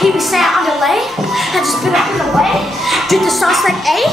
He be saying on delay. I just been up in the way. Drink the sauce like A.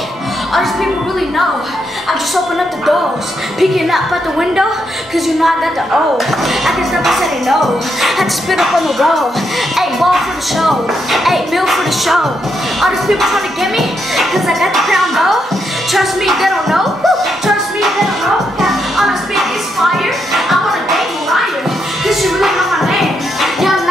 All these people really know. I just open up the doors. Peeking up out the window. Cause you know I got the O. I stop and say no. I just spit up on the road. Eight ball for the show. Eight mil for the show.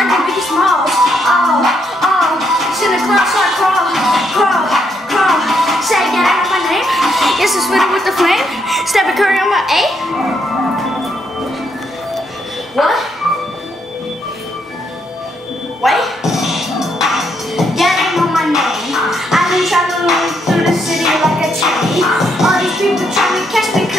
Like the Biggie Smalls. Oh. Oh. Send the clown start crawl. Crawl. Crawl. Say yeah, I know my name. Yes, it's with with the flame. Stephen Curry on my A.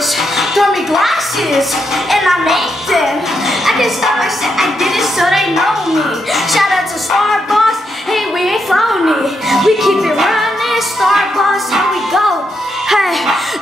eyes, throw me glasses, and I make them. I can stop myself, I did it so they know me. Shout out to Starrboss, hey, we ain't phony. We keep it running, Starrboss, how we go. Hey,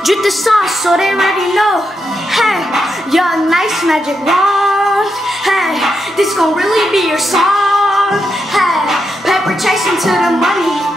drip the sauce so they already know. Hey, Young Knice magic wand. Hey, this gon' really be your song. Hey, paper chasing to the money.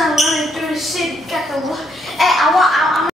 I'm running through the city, got the. Hey, I want. I, I